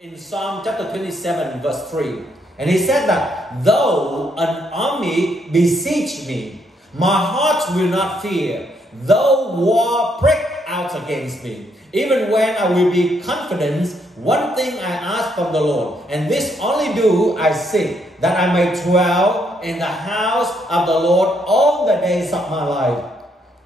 In Psalm chapter 27, verse 3, and he said that though an army besiege me, my heart will not fear, though war break out against me. Even when I will be confident, one thing I ask from the Lord, and this only do I seek, that I may dwell in the house of the Lord all the days of my life,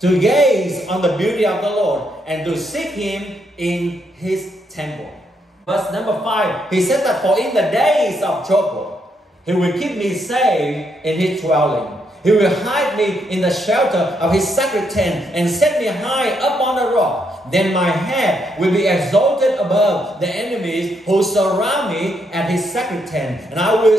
to gaze on the beauty of the Lord, and to seek Him in His temple. Verse number 5, he said that for in the days of trouble, He will keep me safe in His dwelling. He will hide me in the shelter of his sacred tent and set me high up on a rock. Then my head will be exalted above the enemies who surround me at his sacred tent. And I will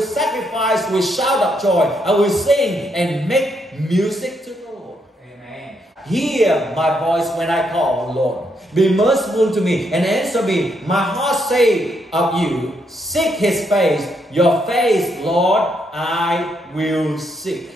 sacrifice with shout of joy. I will sing and make music to the Lord. Amen. Hear my voice when I call, Lord. Be merciful to me and answer me. My heart say of you, seek his face. Your face, Lord, I will seek.